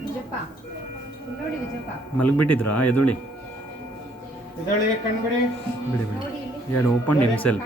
ವಿಜಯಪ್ಪ? ಮಲಗಿಬಿಟ್ಟಿದ್ರಾ? ಎದುಳಿ ಬಿಡಿ ಬಿಡಿ. ಎರಡು ಓಪನ್ ಹಿಮ್ಸೆಲ್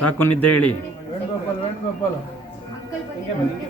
ಸಾಕು ನಿದ್ದೆ ಹೇಳಿ. ವೇಣುಗೋಪಾಲ್ ವೇಣುಗೋಪಾಲ್. ಅಂಕಲ್ ಬಂದಿದ್ದಾರೆ. ನೋಡಿ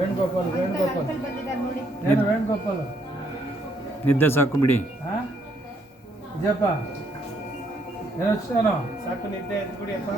ವೇಣುಗೋಪಾಲ್ ಅಂಕಲ್ ವೇಣುಗೋಪಾಲ್. ಅಂಕಲ್ ಬಂದಿದ್ದಾರೆ ನೋಡಿ. ಏನು ವೇಣುಗೋಪಾಲ್? ನಿದ್ದೆ ಸಾಕು ಬಿಡಿ. ಏನೋ ಸಾಕು ನಿದ್ದೆ ಎದ್ಬಿಡಿ ಅಪ್ಪ.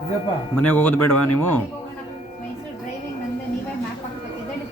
ವಿಜಯಪ್ಪ? ಮನೆಗೆ ಹೋಗೋದು ಬೇಡವಾ ನೀವು? ಹೋಗೋಣ. ಮೈಸೂರು ಡ್ರೈವಿಂಗ್ ನಂದೆ ನೀವೇ ಮ್ಯಾಪ್ ಹಾಕ್ಬೇಕು. ಎದ್ದೇಳಿ.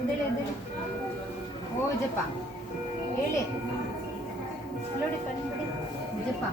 ಎದ್ದೇಳಿ ಎದ್ದೇಳಿ. ಓ ಜಪ್ಪ ಹೇಳಿ. ನೋಡಿ ಕಣ್ಬಿಡಿ. ಜಪ್ಪ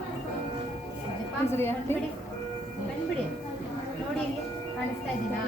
ಜಪ್ಪ ಕಣ್ಬಿಡಿ. ಕಣ್ಬಿಡಿ. ನೋಡಿ ಇಲ್ಲಿ ಕಾಣಿಸ್ತಾ ಇದ್ದೀನಾ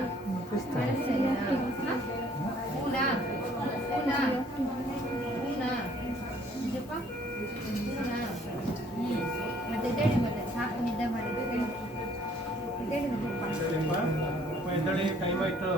ಎದ್ದೇಳಿ ಟೈಮ್ ಆಯ್ತು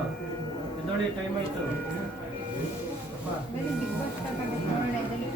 ಎದ್ದೊಳಿ ಟೈಮ್ ಆಯ್ತು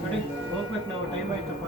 ನೋಡಿ ಹೋಗ್ಬೇಕು ನಾವು ಟೈಮ್ ಆಯ್ತಪ್ಪ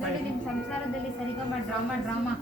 ನೋಡಿ ನಿಮ್ಮ ಸಂಸಾರದಲ್ಲಿ ಸರಿಗಮ ಡ್ರಾಮಾ ಡ್ರಾಮಾ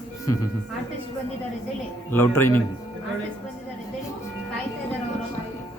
ಆರ್ಟಿಸ್ಟ್ ಬಂದಿದ್ದಾರೆ ಲವ್ ಟ್ರೈನಿಂಗ್ ಆರ್ಟಿಸ್ಟ್ ಬಂದಿದ್ದಾರೆ. ಎದ್ದೇಳಿ ಕಾಯ್ತಾ ಇದ್ದಾರೆ ಅವರು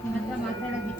ನಿಮ್ಮ ಹತ್ರ ಮಾತಾಡೋದಕ್ಕೆ